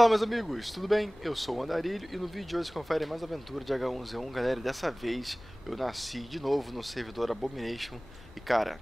Fala meus amigos, tudo bem? Eu sou o Andarilho e no vídeo de hoje confere mais aventura de H1Z1 Galera, dessa vez eu nasci de novo no servidor Abomination. E cara,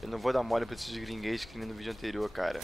eu não vou dar mole pra esses gringuês que nem no vídeo anterior, cara.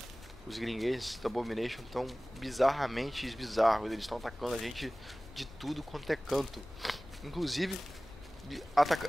Os gringuês do Abomination estão bizarramente bizarros. Eles estão atacando a gente de tudo quanto é canto. Inclusive,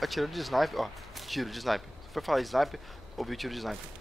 atirando de sniper, ó, tiro de sniper. For falar sniper, ouviu tiro de sniper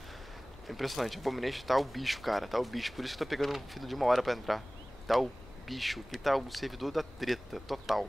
Impressionante, Abomination tá o bicho, cara, tá o bicho. Por isso que eu tô pegando um fio de uma hora pra entrar. Tá o bicho, aqui tá o servidor da treta, total.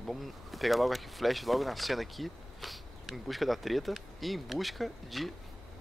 Vamos pegar logo aqui flash, logo nascendo aqui. Em busca da treta e em busca de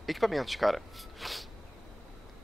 equipamentos, cara.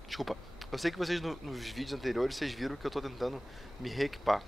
Desculpa. Eu sei que vocês no, nos vídeos anteriores, vocês viram que eu tô tentando me reequipar.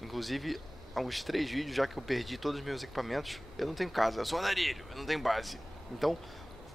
Inclusive, há uns três vídeos já que eu perdi todos os meus equipamentos, eu não tenho casa, eu sou andarilho, eu não tenho base. Então,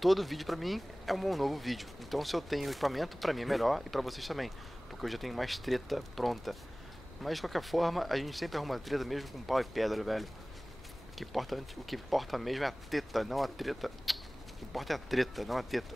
todo vídeo pra mim é um novo vídeo. Então se eu tenho equipamento, pra mim é melhor e pra vocês também. Porque eu já tenho mais treta pronta. Mas de qualquer forma, a gente sempre arruma treta mesmo com pau e pedra, velho. O que importa, o que importa mesmo é a teta, não a treta. O que importa é a treta, não a teta.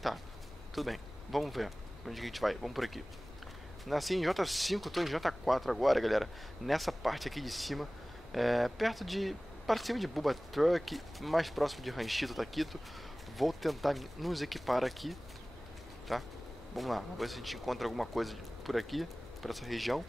Tá, tudo bem. Vamos ver onde a gente vai. Vamos por aqui. Nasci em J5, tô em J4 agora, galera. Nessa parte aqui de cima, é, perto de para cima de Buba Truck, mais próximo de Ranchito Taquito. Vou tentar nos equipar aqui, tá? Vamos lá, vamos ver se a gente encontra alguma coisa por aqui, por essa região.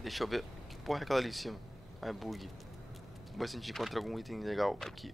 Deixa eu ver, que porra é aquela ali em cima? Ah, é bug. Vamos ver se a gente encontra algum item legal aqui.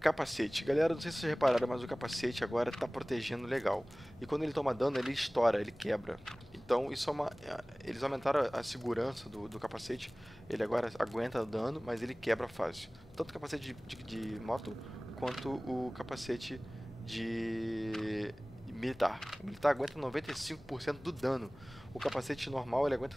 Capacete. Galera, não sei se vocês repararam, mas o capacete agora está protegendo legal. E quando ele toma dano, ele estoura, ele quebra. Então, isso é uma... É, eles aumentaram a segurança do, do capacete. Ele agora aguenta dano, mas ele quebra fácil. Tanto o capacete de, de, de moto, quanto o capacete de militar. O militar aguenta 95% do dano. O capacete normal ele aguenta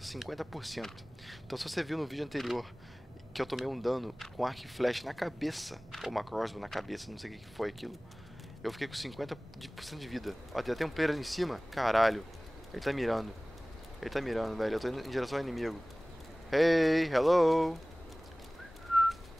50%. Então se você viu no vídeo anterior que eu tomei um dano com arco e flecha na cabeça, ou uma crossbow na cabeça, não sei o que foi aquilo, eu fiquei com 50% de vida. Ó, tem até um player ali em cima, caralho. Ele tá mirando. Ele tá mirando, velho. Eu tô indo em direção ao inimigo. Hey, hello.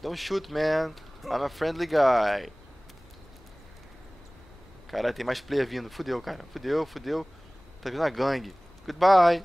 Don't shoot, man. I'm a friendly guy. Caralho, tem mais player vindo. Fudeu, cara. Fudeu, fudeu. Tá vindo a gangue. Goodbye.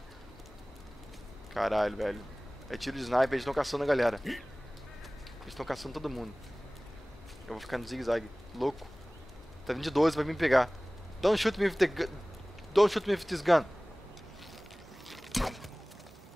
Caralho, velho. É tiro de sniper, eles estão caçando a galera. Eles estão caçando todo mundo. Eu vou ficar no zigue-zague. Louco. Tá vindo de 12 pra me pegar. Don't shoot me with the gun. Don't shoot me with this gun.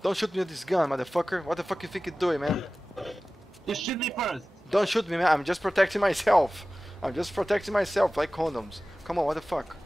Don't shoot me with this gun, motherfucker. What the fuck you think you're doing, man? Just shoot me first. Don't shoot me, man. I'm just protecting myself. I'm just protecting myself, like condoms. Come on, what the fuck?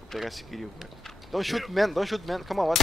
Vou pegar esse grill, velho. Don't shoot, man. Don't shoot, man. Come on, what?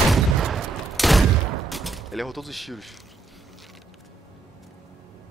Ele errou todos os tiros.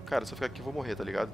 Cara, se eu ficar aqui eu vou morrer, tá ligado?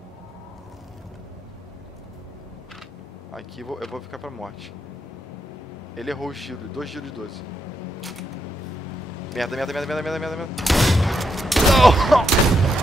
Aqui eu vou, eu vou ficar pra morte. Ele errou os tiros. Dois tiros de 12. Merda, merda, merda, merda, merda, merda, merda. No!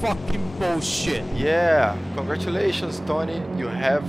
Fucking bullshit. Yeah. Congratulations, Tony. You have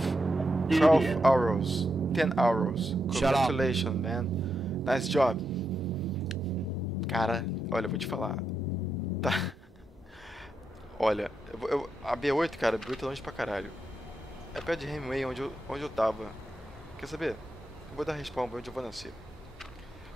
12 arrows. 10 arrows. Congratulations, man. Nice job. Cara, olha, eu vou te falar. Tá. Olha, eu, eu, a B8, cara, a B8 é longe pra caralho. É perto de Hemingway, onde eu, onde eu tava. Quer saber? Eu vou dar respawn onde eu vou nascer.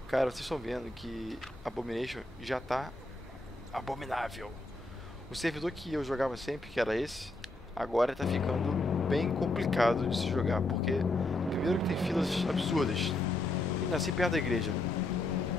Cara, vocês estão vendo que Abomination já tá abominável. O servidor que eu jogava sempre, que era esse, agora tá ficando bem complicado de se jogar, porque primeiro que tem filas absurdas. E nasci perto da igreja.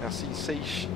Nasci em 6.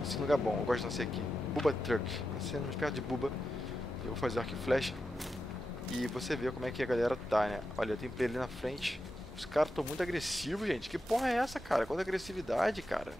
Nasci num lugar bom, eu gosto de nascer aqui. Buba Truck. Nasci perto de Buba. Eu vou fazer arco e flecha. E você vê como é que a galera tá, né? Olha, tem play ali na frente. Os caras estão muito agressivos, gente. Que porra é essa, cara? Quanta agressividade, cara?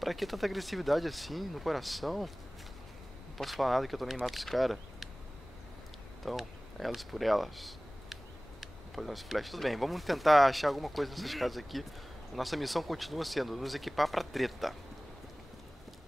Pra que tanta agressividade assim, no coração? Não posso falar nada que eu também mato os caras. Então, elas por elas. Vou fazer umas flechas. Tudo bem, vamos tentar achar alguma coisa nessas casas aqui. Nossa missão continua sendo nos equipar pra treta.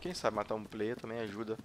Quem sabe matar um player também ajuda.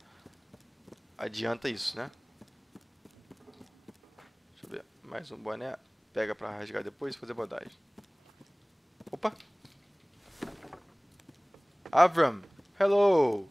Adianta isso, né? Deixa eu ver. Mais um boné. Pega pra rasgar depois e fazer bodagem. Opa! Avram! Hello!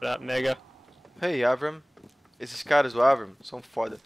What up, nigga? Hey, Avram. Esses caras do Avram são foda.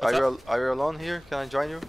are you are you alone here? Can I join you?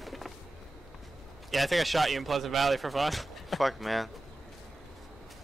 Yeah, I think I shot you in Pleasant Valley for fun. Fuck man.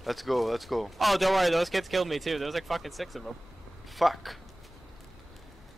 Let's go, let's go. oh, don't worry, those kids killed me too. There was like fucking six of them. Fuck.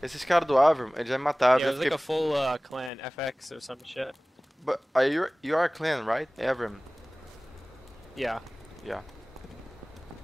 Esses caras do Avram, eles já me mataram. yeah, it was like fiquei- a full uh, clan FX or some shit. But are you you are a clan, right? Avram. Yeah. Yeah.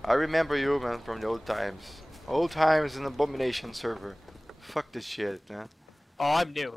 I remember you, man, from the old times. Old times in Abomination server. Fuck this shit, man. Oh, I'm new.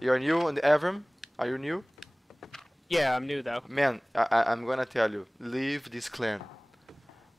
You're new on the Avram? Are you new? Yeah, I'm new though. Man, I, I, I'm gonna tell you, leave this clan.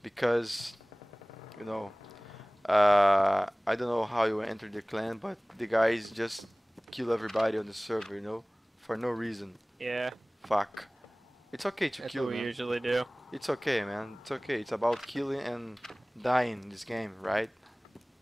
Because, you know, uh, I don't know how you entered the clan, but the guys just kill everybody on the server, you know, for no reason. Yeah, Fuck. It's okay to that's kill, what we man. usually do. It's okay, man. It's okay. It's about killing and dying in this game, right?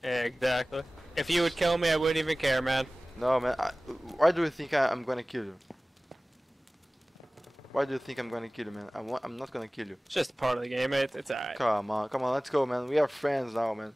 Yeah, exactly. If you would kill me, I wouldn't even care, man. No, man. I, why do you think I, I'm gonna kill you? Why do you think I'm gonna kill you, man? I I'm not gonna kill you. It's just part of the game. It, it's alright. Come on, come on, let's go, man. We are friends now, man.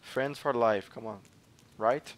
Friends for life. Come on, right?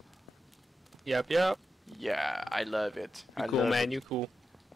Yep, yep. Yeah, I love it. You I cool, man. it. You cool.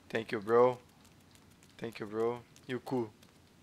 Thank you, bro. Thank you, bro. You cool,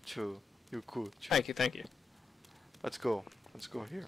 too. You cool. Too. Thank you, thank you. Let's go. Let's go here.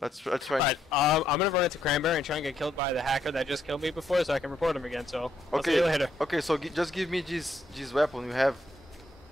Let's let's try. Alright, um, I'm gonna run into Cranberry and try and get killed by the hacker that just killed me before so I can report him again, so I'll see you later. Okay, so just give me this this weapon you have.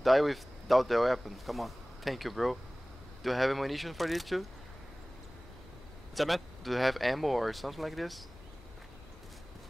Die without the weapon. Come on. Thank you, bro. Do you have ammunition for this too? What's up, man? Do you have ammo or something like this?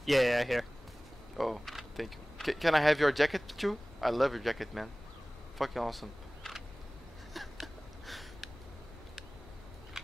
Yeah, yeah, here. Oh, thank you. Ca can I have your jacket too? I love your jacket, man. Fucking awesome.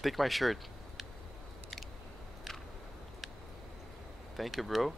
Take my shirt. Thank you, bro.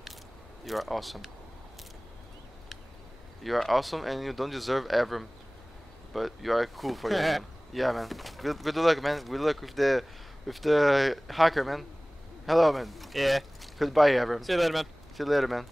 You are awesome. You are awesome and you don't deserve Avram. But you are cool for man. Yeah, man. Good, good luck, man. Good luck with the with the hacker, man. Hello, man. Yeah. Goodbye, Avram. See you later, man. See you later, man.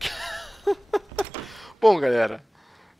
Bom, galera,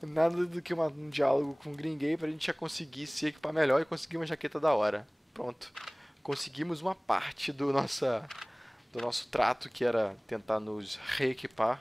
nada do que uma- um diálogo com o Green Gay pra gente já conseguir se equipar melhor e conseguir uma jaqueta da hora. Pronto. Conseguimos uma parte do, nossa, do nosso trato, que era tentar nos reequipar.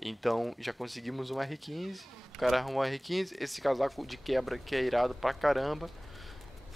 Então, já conseguimos um R15. O cara arrumou um R15. Esse casaco de quebra que é irado pra caramba.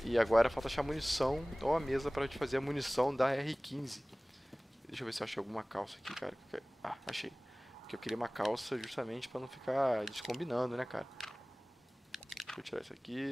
E agora falta achar munição ou a mesa pra gente fazer a munição da R15. Deixa eu ver se eu acho alguma calça aqui, cara. Ah, achei. Que eu queria uma calça justamente pra não ficar descombinando, né, cara? Deixa eu tirar isso aqui.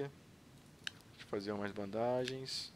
Deixa eu fazer umas bandagens.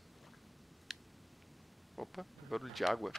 Opa, barulho de água.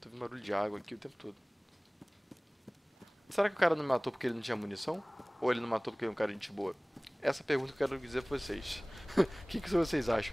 Tô vendo barulho de água aqui o tempo todo. Será que o cara não me matou porque ele não tinha munição? Ou ele não matou porque ele é um cara de gente boa? Essa pergunta eu quero dizer pra vocês. O que, que vocês acham?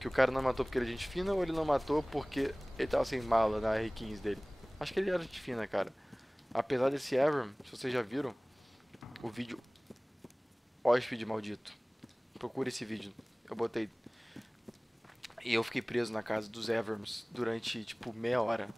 Que o cara não matou porque ele é gente fina ou ele não matou porque ele tava sem mala na R15 dele? Acho que ele era gente fina, cara. Apesar desse Avram, se vocês já viram o vídeo Hóspede Maldito. Procure esse vídeo. Eu botei. E eu fiquei preso na casa dos Avrams durante tipo meia hora.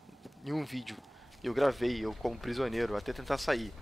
Em um vídeo. Eu gravei, eu como prisioneiro, até tentar sair.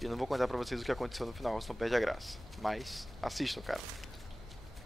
E não vou contar pra vocês o que aconteceu no final, senão perde a graça. Mas assistam, cara.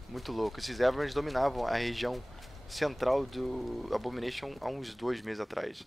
Muito louco. Esses Avrams dominavam a região central do Abomination há uns dois meses atrás.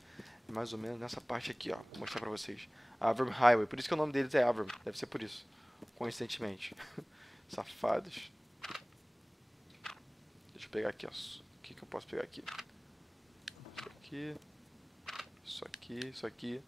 Mais ou menos nessa parte aqui, ó. Vou mostrar pra vocês. Avram Highway. Por isso que o nome deles é Avram. Deve ser por isso. Coincidentemente. Safados. Deixa eu pegar aqui, ó. O que, que eu posso pegar aqui? Isso aqui. Isso aqui. Isso aqui.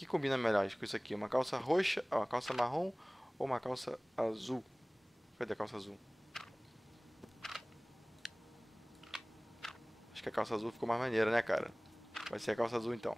Que combina melhor com isso aqui? Uma calça roxa, uma calça marrom ou uma calça azul? Cadê a calça azul? Acho que a calça azul ficou mais maneira, né, cara? Vai ser a calça azul então.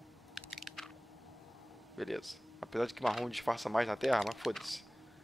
Beleza. Apesar de que marrom disfarça mais na terra, mas foda-se.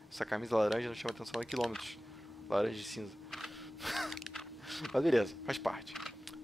Essa camisa laranja não chama atenção em quilômetros. Laranja e cinza. mas beleza, faz parte.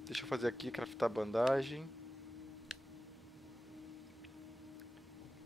Deixa eu fazer aqui, craftar bandagem.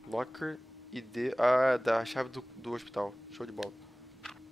Locker e D. Ah, da chave do, do hospital. Show de bola.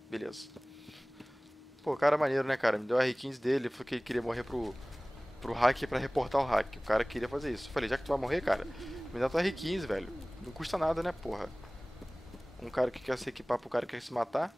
Beleza. Pô, cara maneiro, né, cara? Me deu a R15 dele, ele falou que ele queria morrer pro, pro hack pra reportar o hack. O cara queria fazer isso. Eu falei, já que tu vai morrer, cara, me dá tua R15, velho. Não custa nada, né, porra? Um cara que quer se equipar pro cara que quer se matar,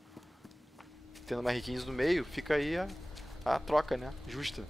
tendo uma R15 no meio, fica aí a, a troca, né? Justa.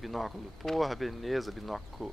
Binóculo. Porra, beleza, binóculo.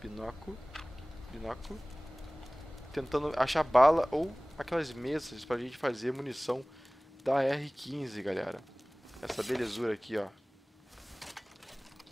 Binóculo. Binóculo. Tentando achar bala ou aquelas mesas pra gente fazer munição da R15, galera. Essa belezura aqui, ó.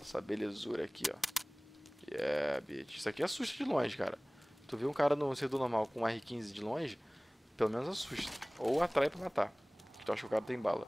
Essa belezura aqui, ó. Yeah, bitch. Isso aqui assusta de longe, cara. Tu vê um cara no servidor normal com um R15 de longe, pelo menos assusta. Ou atrai pra matar. Tu acha que o cara tem bala.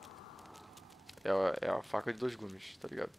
É a, é a faca de dois gumes, tá ligado?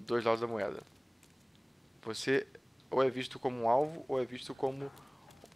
Dois lados da moeda. Você ou é visto como um alvo, ou é visto como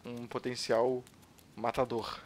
um potencial matador.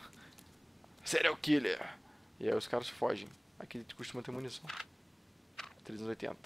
Serial killer. E aí os caras fogem. Aqui costuma ter munição. 380.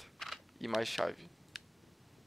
E mais chave.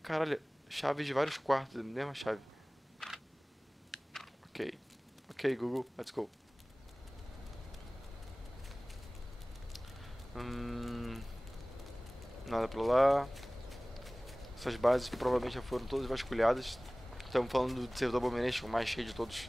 Caralho, chave de vários quartos, mesma chave. Ok. Ok, Google, let's go. Hum, nada pra lá. Essas bases provavelmente já foram todas vasculhadas. Estamos falando do servidor Abomination, o mais cheio de todos.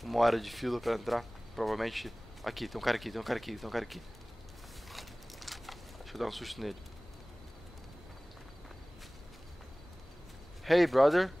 Uma hora de fila pra entrar. Provavelmente. Aqui, tem um cara aqui, tem um cara aqui, tem um cara aqui. Deixa eu dar um susto nele. Hey, brother.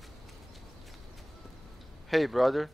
Hey, brother.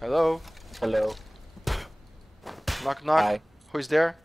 Hello. Hello. Knock, knock. Hi. Who's there?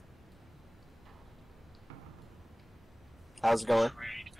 How's it going?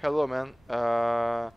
Hello, man. Uh,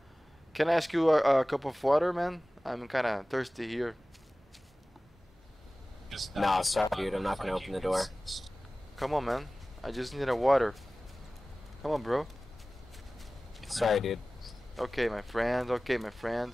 can I ask you a, a cup of water, man? I'm kind of thirsty here. Nah, sorry, dude. I'm not gonna open the door. Come on, man. I just need a water. Come on, bro. Sorry, dude. Okay, my friend. Okay, my friend.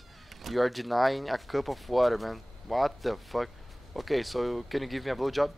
You are denying a cup of water, man. What the fuck? Okay, so can you give me a blowjob?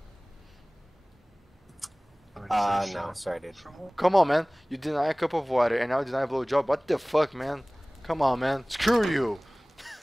Uh, no, sorry, dude. Come on, man. You deny a cup of water and now deny a blowjob. What the fuck, man? Come on, man. Screw you.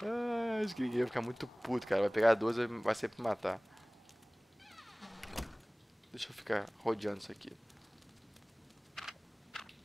ah, esse gringuinho vai ficar muito puto, cara. Vai pegar a 12 e vai sempre matar. Deixa eu ficar rodeando isso aqui.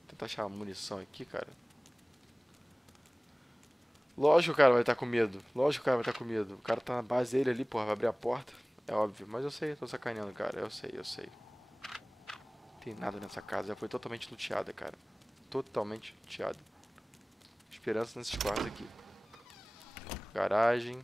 Tentar achar munição aqui, cara. Lógico o cara vai estar com medo. Lógico o cara vai estar com medo. O cara tá na base dele ali, porra, vai abrir a porta. É óbvio, mas eu sei, tô sacaneando, cara. Eu sei, eu sei. Tem nada nessa casa, já foi totalmente luteada, cara. Totalmente luteada. Esperança nesses quartos aqui. Garagem.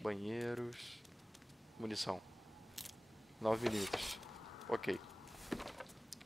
Banheiros. Munição. 9 minutos. Ok.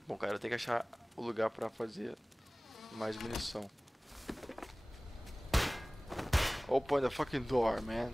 Bom, cara, eu tenho que achar o lugar pra fazer mais munição. Open the fucking door, man.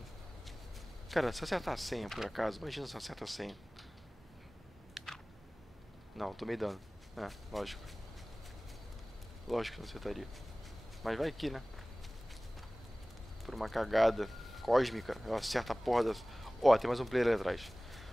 Cara, se acertar a senha por acaso, imagina se acerta a senha. Não, tomei dano. É, lógico. Lógico que não acertaria. Mas vai aqui, né? Por uma cagada cósmica, eu acerto a porra das... Ó, oh, tem mais um player ali atrás.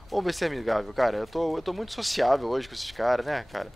Vamos ver se é amigável, cara. Eu tô, eu tô muito sociável hoje com esses caras, né, cara?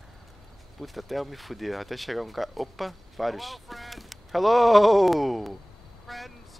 Puta, até eu me fuder. Até chegar um cara... Opa, vários. Hello!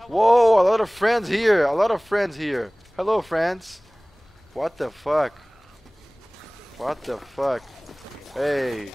Whoa, a lot of friends here. A lot of friends here. Hello, friends. What the fuck? What the fuck? Hey.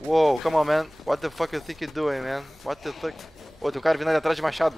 Whoa, come on, man. What the fuck you think you're doing, man? What the fuck? Ô, oh, tem um cara vindo ali atrás de machado.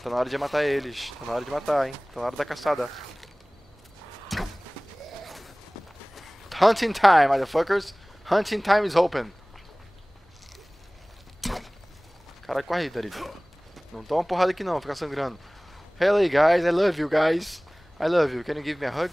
Tá na hora de matar eles. Tá na hora de matar, hein? Tá na hora da caçada. Hunting time, motherfuckers. Hunting time is open. Cara, corre, Darilho. Não toma porrada aqui não, ficar sangrando. Hello guys, I love you guys. I love you. Can you give me a hug?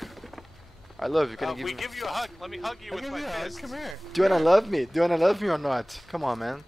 I love you. Can uh, you give we me give you a hug. Let me hug you I'll with give my you a hug. fist. Come here. Do you wanna love me? Do you wanna love me or not? Come on, man.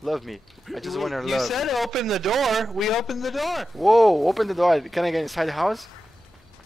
Love me. I just wanna love. You love. said open the door. We opened the door. Whoa! Open the door. Can I get inside the house?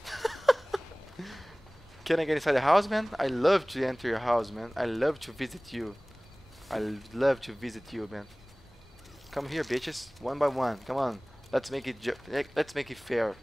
Can I get inside the house, man? I love to enter your house, man. I love to visit you. I love to visit you, man. Come here, bitches. One by one. Come on. Let's make it. Let's make it fair.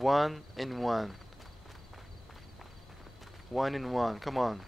One in one. One in one. Come on.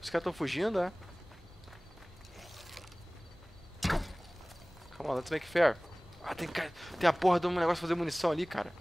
Os caras estão fugindo, é? Come on, let's make fair. Ah, tem, tem a porra de um negócio fazer munição ali, cara.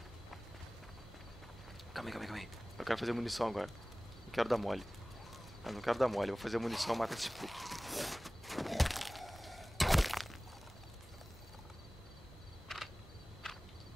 Calma aí, calma aí, calma aí. Eu quero fazer munição agora. Não quero dar mole. Eu não quero dar mole. Eu vou fazer munição e matar esse puto.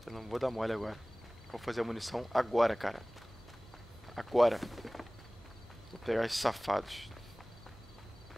Eu não vou dar mole agora. Vou fazer a munição agora, cara. Agora. Pegar esses safados.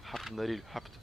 Rápido, Narilho, rápido.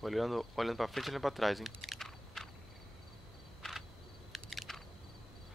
Olhando, olhando pra frente e olhando pra trás, hein.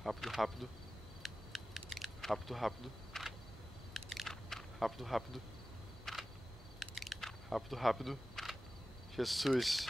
Rápido, rápido. Rápido, rápido. Rápido, rápido. Rápido, rápido. Jesus.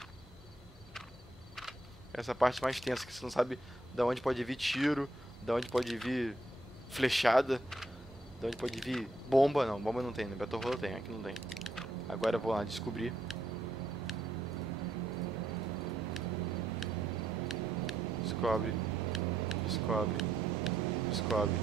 Essa parte mais tensa, que você não sabe da onde pode vir tiro, da onde pode vir flechada, da onde pode vir bomba. Não, bomba não tem, no Battle Royale tem, aqui não tem. Agora eu vou lá descobrir. Descobre. Descobre. Descobre.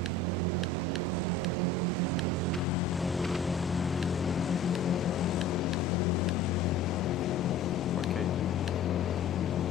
Ok.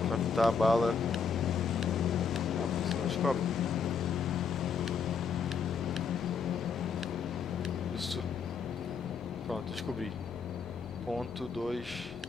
Craftar a bala. Descobre. Isso. Pronto, descobri. Ponto 2,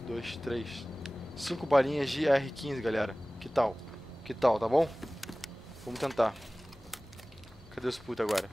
2, 3. 5 balinhas de R15, galera. Que tal? Que tal, tá bom? Vamos tentar. Cadê os putos agora?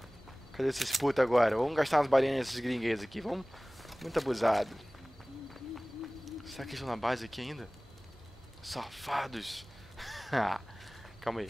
Cadê esses putos agora? Vamos gastar umas balinhas nesses gringuês aqui. Vamos. Muito abusado. Será que eles estão na base aqui ainda? Safados. Calma aí.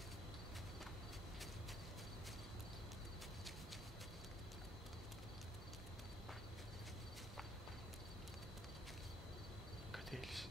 Cadê eles?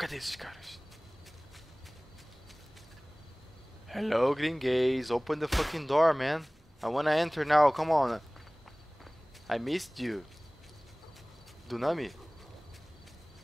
Cadê esses caras? Hello, green gays. Open the fucking door, man. I wanna enter now. Come on. I missed you. Dunami?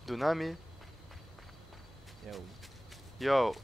Dunami? Yo, Yo.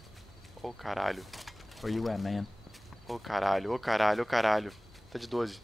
Ô caralho. where you at, man? Ô caralho, ô caralho, ô caralho. Tá de 12.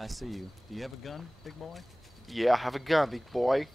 I see you. Do you have a gun, big boy? Yeah, I have a gun, big boy.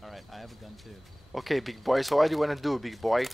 Alright, I have a gun too. Okay, big boy. So what do you wanna do, big boy?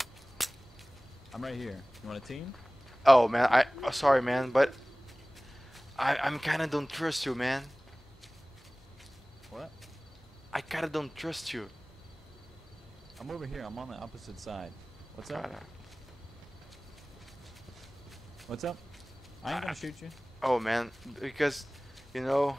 I'm right here. You want a team? Oh man, I oh, sorry man, but I I'm kinda don't trust you, man. What? I kinda don't trust you. I'm over here. I'm on the opposite side. What's up? What's up? I ain't gonna shoot you. Oh man, because you know.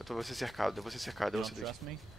Eu tô ser cercado, eu vou ser cercado, eu vou don't ser trust me? I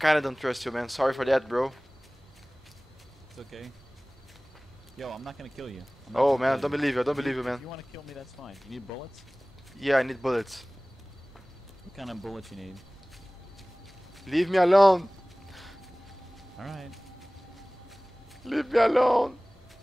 kinda don't trust you, man. Sorry for that, bro. It's okay. Yo, I'm not gonna kill you. Oh man, I don't you. believe you. I don't If you- believe you, If man. you wanna kill me, that's fine. You need bullets? Yeah, I need bullets. What kind of bullets you need? Leave me alone. Alright. Leave me alone.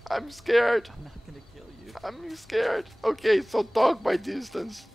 I'm scared. I'm not gonna kill you. I'm scared. Okay, so talk by distance.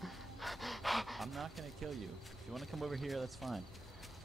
I'm not gonna kill you. If you wanna come over here, that's fine.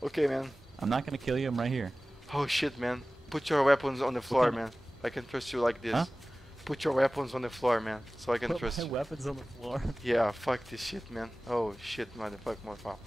Okay, man. I'm not gonna kill you. I'm right here. Oh shit, man. Put your weapons on the floor, man. I can trust you like this. Huh? Put your weapons on the floor, man. So I can Put trust my you. weapons on the floor. Yeah, fuck this shit, man. Oh shit, motherfucker, motherfucker.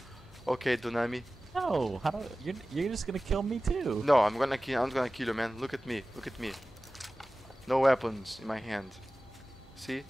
Okay, Dunami. No, how do you're you're just gonna kill me too? No, I'm gonna kill. I'm gonna kill you, man. Look at me. Look at me. No weapons in my hand. See?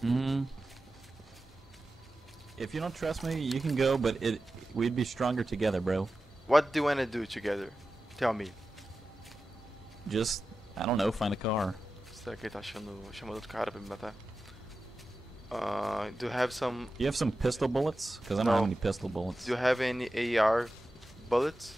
hmm If you don't trust me, you can go, but it we'd be stronger together, bro. What do you wanna do together? Tell me. Just I don't know, find a car. Será que ele tá achando, chamando outro cara pra me matar? Uh, do you have some? You have some pistol bullets? Because I don't No. have any pistol bullets. Do you have any AR bullets?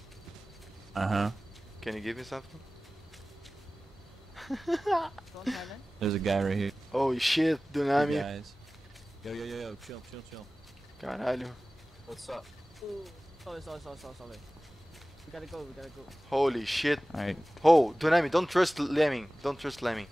Uh huh. Can you give me something? There's a guy right here. Oh shit, Two Dunami. guys. Yo yo yo yo, chill chill chill. Caralho. What's up? Sorry, sorry, sorry, sorry, sorry. We gotta go, we gotta go. Holy shit. All right. Oh, Dunami, don't trust Lemming. Don't trust Lemming.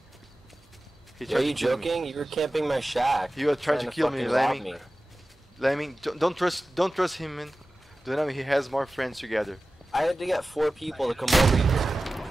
Are you to kill me. joking? You were camping my shack. You were trying to kill me, fucking rob Lemming, don't don't trust, don't trust him, man. Dunami, he has more friends together. I had to get four people to come over here.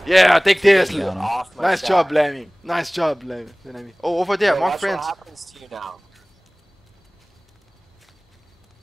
Yeah, take this. Get you Got him. off my Nice shack. job, Lemming. Nice job, Lemming. Dunami. Oh, over there, Hey, more watch friends. What happens to you now?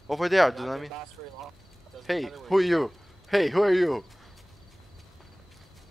Over there, Not gonna Dunami. last very long. Doesn't Hey, who are you? Hey, who are you?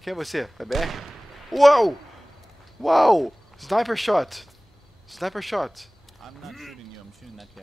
Quem é você? É BR? Uau! Uau! Sniper shot! Sniper shot! I'm not shooting you. I'm shooting that guy.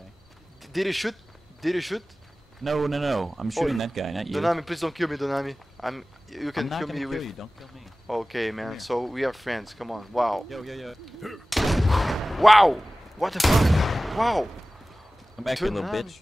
D- Did you shoot? Did you shoot? No no no. I'm oh, shooting that guy, not you. Donami, please don't kill me, Donami. I'm. You I'm can not kill gonna me kill with. you. Don't kill me. Okay, man. here. So we are friends. Come on. Wow. Yo yo yo. Wow! What the fuck? Wow! Come back here, little Tsunami. bitch.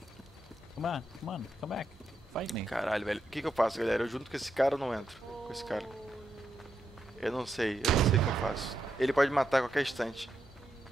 Come on, come on, come back. Fight me. Caralho, velho. O que, que eu faço, galera? Eu junto com esse cara ou não entro? Com esse cara. Eu não sei, eu não sei o que eu faço. Ele pode matar a qualquer instante.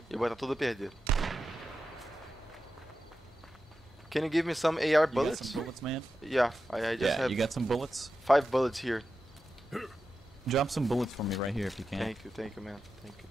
E botar tudo a perder. Can you give me some AR You got bullets? some bullets, man? Yeah, I, I just Yeah, have you got some bullets? five bullets here. Drop some bullets for me right here if you can. Thank you, thank you, man. Thank you.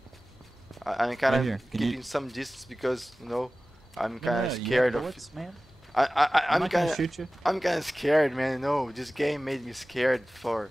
I, I'm kind of. Can you- keeping some distance because you know I'm kind of scared of. bullets, man? I, I, I I'm, I'm gonna kind of shoot you. I'm kind of scared, man. No, this game made me scared for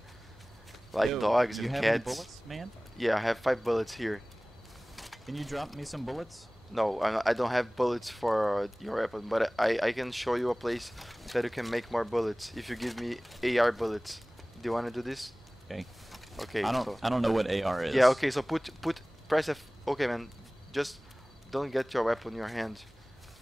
like Yo, dogs and cats. bullets, man? Yeah, I have five bullets here. Can you drop me some bullets? No, I, I don't have bullets for uh, your weapon, but I, I can show you a place that you can make more bullets if you give me AR bullets. Do you want to do this? Okay. Okay. I don't so- I don't know what AR is. Yeah. Okay. So put put press F. Okay, man. Just don't get your weapon in your hand.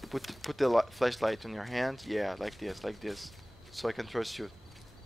Put put the flashlight on your hand. Yeah, like this, like this, so I can trust you.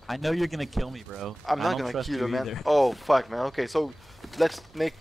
I know you're gonna kill me, bro. I'm not gonna kill you, man. either. Oh fuck, man. Okay, so let's make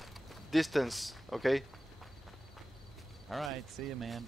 distance. Okay. Alright, see you, man.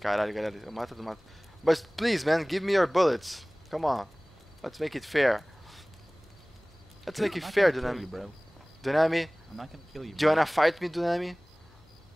Caralho, galera, eu mato, eu mato. But please, man, give me your bullets. Come on. Let's make it fair. Let's make I'm it fair, you, Dunami. bro. Dunami, I'm not gonna kill you. do you bro. wanna fight me, Dunami?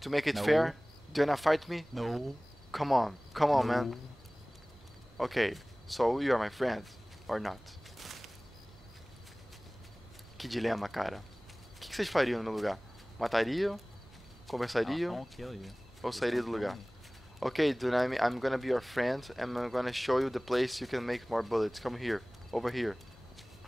To make it No. fair? Do you wanna fight me? No. Come on, come on, man. no. Okay, so you are my friend, or not? Que dilema, cara. O que, vocês fariam no meu lugar? Matariam? Conversariam? you. Ou Just sairia don't do lugar? Okay, Dunami, I'm gonna be your friend and I'm gonna show you the place you can make more bullets. Come here. Over here.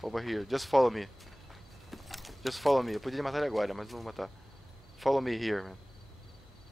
Over here. Just follow me. Just follow me. Eu poderia matar ele agora, mas não vou matar. Follow me here, man.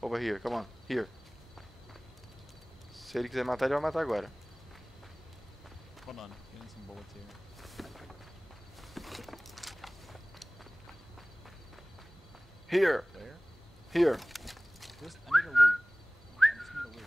Over here. Come on. Here. Se ele quiser matar, ele vai matar agora. Hold on. Getting some bullets here. Here. Where? Here. Just I need a loot. I just need a loot.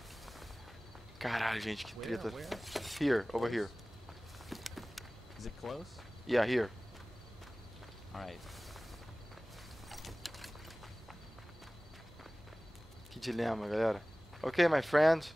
Caralho, gente, que Where? treta. Where? Here. Over here. Is it close? Yeah, here. Alright. Dilema, galera. Okay, my friend.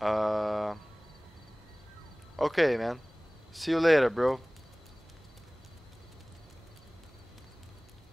Uh. Okay, man. See you later, bro.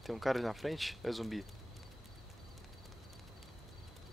Tem um cara ali na frente? É zumbi.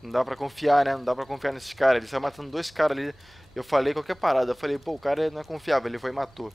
Não dá pra confiar, né? Não dá pra confiar nesses caras. Ele saiu matando dois caras ali. Eu falei qualquer parada. Eu falei, pô, o cara não é confiável. Ele foi e matou.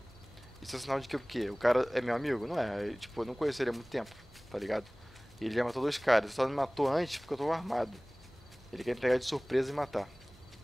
Isso é sinal de que o quê? O cara é meu amigo? Não é. Tipo, eu não conheço ele há muito tempo, tá ligado? Ele já matou dois caras. Só me matou antes porque eu tô armado. Ele quer me pegar de surpresa e matar.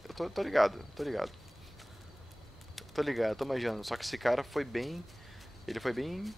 Eu tô, tô ligado, tô ligado. Tô ligado, tô manjando. Só que esse cara foi bem. Ele foi bem.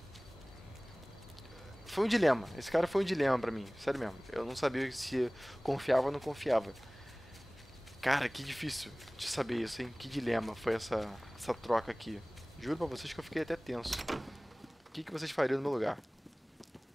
Foi um dilema. Esse cara foi um dilema pra mim. Sério mesmo. Eu não sabia se confiava ou não confiava. Cara, que difícil de saber isso, hein? Que dilema foi essa, essa troca aqui. Juro pra vocês que eu fiquei até tenso. O que, que vocês fariam no meu lugar?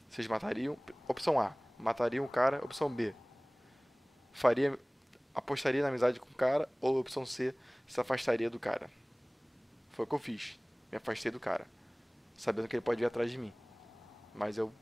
Vocês matariam. Opção A. Matariam o cara. Opção B. Faria. Apostaria na amizade com o cara. Ou opção C. Se afastaria do cara. Foi o que eu fiz. Me afastei do cara. Sabendo que ele pode vir atrás de mim. Mas eu,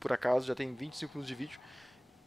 por acaso, já tenho 25 minutos de vídeo.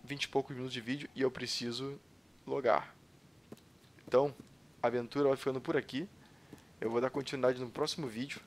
20 e poucos minutos de vídeo. E eu preciso logar. Então, a aventura vai ficando por aqui. Eu vou dar continuidade no próximo vídeo.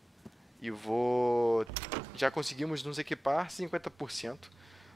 E vou. Já conseguimos nos equipar 50%.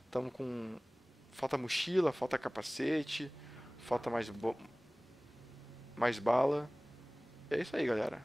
Estamos com. Falta mochila, falta capacete, falta mais, bo... mais bala. É isso aí, galera.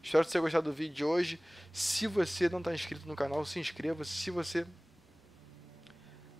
Espero que você tenha gostado do vídeo de hoje. Se você não está inscrito no canal, se inscreva. Se você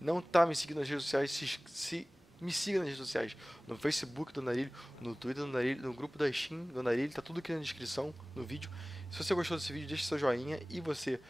não está me seguindo nas redes sociais, se, se me siga nas redes sociais. No Facebook do Andarilho, no Twitter do Andarilho, no grupo da Steam do Andarilho. Tá tudo aqui na descrição, no vídeo. Se você gostou desse vídeo, deixe seu joinha. E você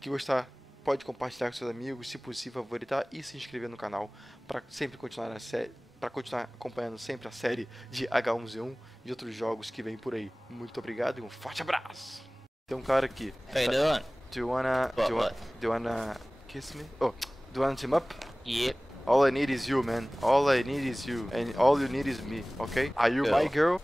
que gostar, pode compartilhar com seus amigos, se possível, favoritar e se inscrever no canal para sempre continuar a série, para continuar acompanhando sempre a série de H1Z1 e outros jogos que vem por aí. Muito obrigado e um forte abraço. Tem um cara aqui. You doing? Do you wanna do you, what? do you wanna kiss me? Oh, do you wanna team up? Yep. All I need is you, man. All I need is you, and all you need is me. Okay? Are you my girl?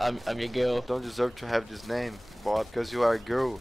I'm I'm your girl. Don't deserve to have this name, but because you are a girl,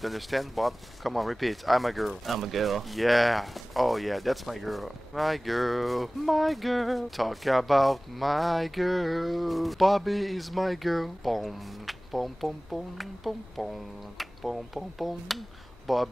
You understand, Bob? Come on, repeat. I'm a girl. I'm a girl. Yeah. Oh yeah, that's my girl. My girl. My girl. Talk about my girl. Bobby is my girl. Boom. Boom boom boom boom boom. Boom boom boom. Bob.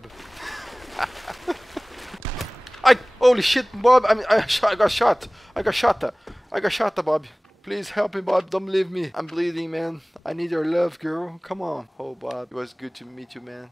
I holy shit, Bob! I mean, I, shot, I got shot. I got shot. I got shot, Bob. Please help me, Bob. Don't leave me. I'm bleeding, man. I need your love, girl. Come on. Oh, Bob. It was good to meet you, man.